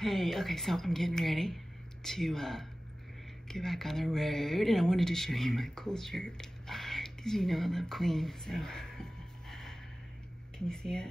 Hey, okay, so I'm getting ready to uh, get back on the road, and I wanted to show you my cool shirt because you know I love Queen. So, can you see it?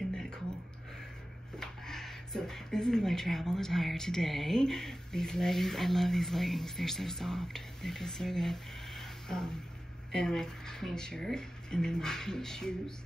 Isn't that cool? So this is my travel attire today. These leggings, I love these leggings. They're so soft. They feel so good. Um, and my Queen shirt, and then my pink shoes.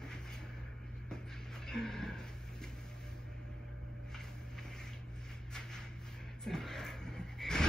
So,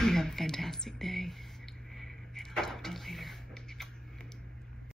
you have a fantastic day.